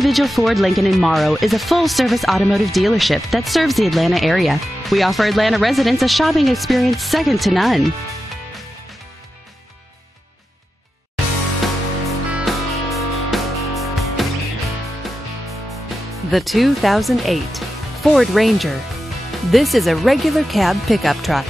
Vigil Ford Lincoln in Morrow is a full service automotive dealership that serves the Atlanta area. We offer Atlanta residents a shopping experience second to none. The 2008 Ford Ranger. This is a regular cab pickup truck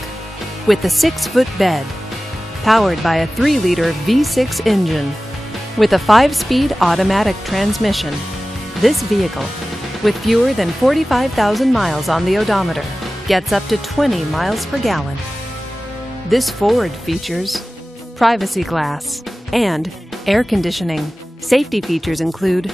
with a six foot bed, powered by a 3 liter V6 engine. With a 5 speed automatic transmission, this vehicle, with fewer than 45,000 miles on the odometer, gets up to 20 miles per gallon. This Ford features privacy glass and air conditioning. Safety features include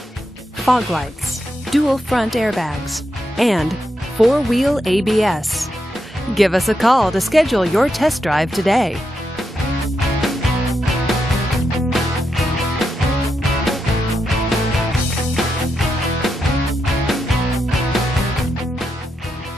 fog lights, dual front airbags, and four wheel ABS. Give us a call to schedule your test drive today.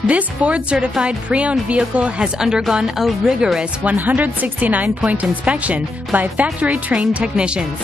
This Ford certified pre owned vehicle has undergone a rigorous 169 point inspection by factory trained technicians.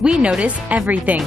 We notice everything.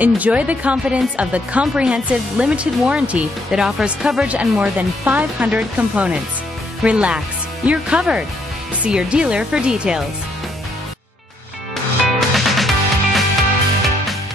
Enjoy the confidence of the comprehensive limited warranty that offers coverage on more than 500 components. Relax, you're covered. See your dealer for details.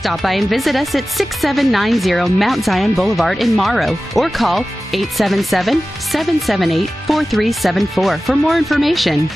Stop by and visit us at 6790 Mount Zion Boulevard in Morrow or call 877 778 4374 for more information.